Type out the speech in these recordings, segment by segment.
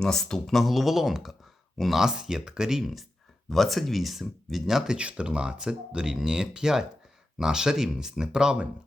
Наступна головоломка. У нас є така рівність. 28 відняти 14 дорівнює 5. Наша рівність неправильна.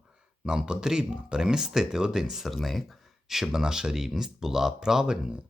Нам потрібно перемістити один сірник, щоб наша рівність була правильною.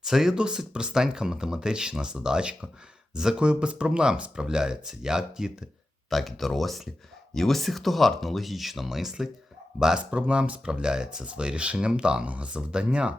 Це є досить простенька математична задачка, з якою без проблем справляються як діти, так і дорослі. І усі, хто гарно логічно мислить, без проблем справляється з вирішенням даного завдання.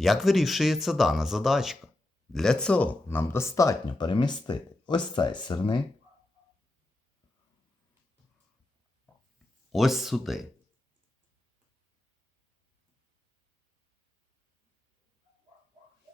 Як вирішується дана задачка? Для цього нам достатньо перемістити ось цей сирник. Ось сюди.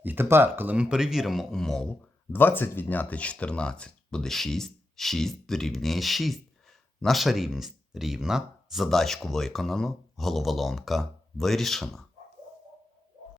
І тепер, коли ми перевіримо умову, 20 відняти 14 буде 6, 6 дорівнює 6. Наша рівність рівна, задачку виконано, головоломка вирішена.